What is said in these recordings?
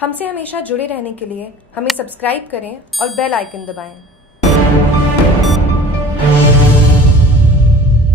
हमसे हमेशा जुड़े रहने के लिए हमें सब्सक्राइब करें और बेल आइकन दबाएँ।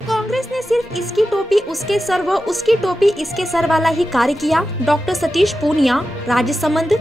कांग्रेस ने सिर्फ़ इसकी टोपी उसके सर व उसकी टोपी इसके सर वाला ही कार्य किया। डॉक्टर सतीश पूनिया, राज्य संबंध।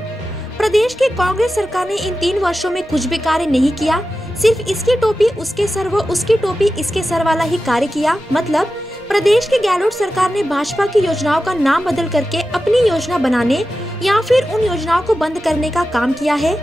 प्रदेश की कांग्रेस सरकार ने इन तीन वर्षों में कुछ भी कार्य नहीं किया। सिर्फ़ इसकी टोपी उसके सर व उसकी टोपी इसके सर वाला ही कार्य किया। मतलब प्रदेश की गहलोत सरकार ने भाजपा की योजनाओं का नाम बदल करके अपनी योजना बनाने या फिर उन योजनाओं को बंद करने का काम किया है?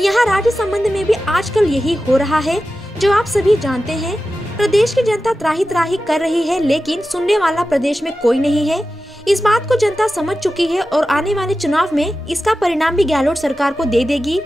यहाँ राज्य संबंध में भी आजकल यही हो रहा है, जो आप सभी जानते हैं। प्रदेश की जनता त्राही त्राही कर रही है, लेकिन सुनने वाला प्रदेश में कोई नहीं है। इस बात को जनता समझ चुकी है और आने वाले चुनाव में इसका परिणाम भी गहलोत सरकार को दे देगी।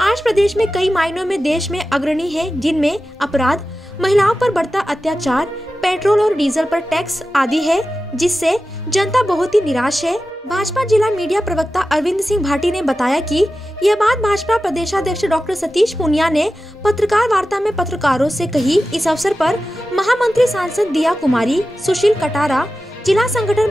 आज प्रदेश में कई मायनों में देश में अग्रणी है, जिनमें अपराध, महिलाओं पर बढ़ता अत्याचार, पेट्रोल और डीजल पर टैक्स आदि है। जिससे जनता बहुत ही निराश है। भाजपा जिला मीडिया प्रवक्ता अरविंद सिंह भाटी ने बताया कि यह बात भाजपा प्रदेशाध्यक्ष डॉक्टर सतीश पुनिया ने पत्रकार वार्ता में पत्रकारों से कही। इस अवसर पर महामंत्री सांसद दिया कुमारी, सुशील कटारा, जिला संगठन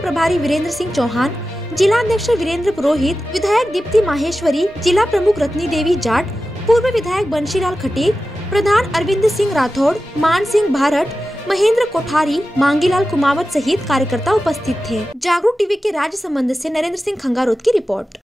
प्रभारी वीरेंद्र सिंह चौहान, जिला अध्यक्ष वीरेंद्र पुरोहित, विधायक दीप्ति माहेश्वरी, जिला प्रमुख रत्नी देवी जाट, पूर्व विधायक बंशीलाल खटीक, प्रधान अरविंद सिंह राठौड़, मान सिंह भारत महेंद्र कोठारी, मांगीलाल कुमावत सहित कार्यकर्ता उपस्थित थे। जागरूक टीवी के राज्य संबंध से नरेंद्र सिंह खंगारोत की रिपोर्ट।